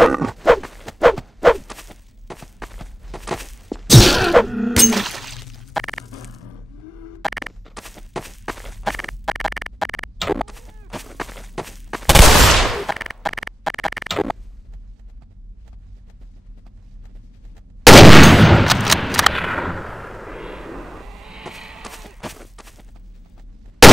Ha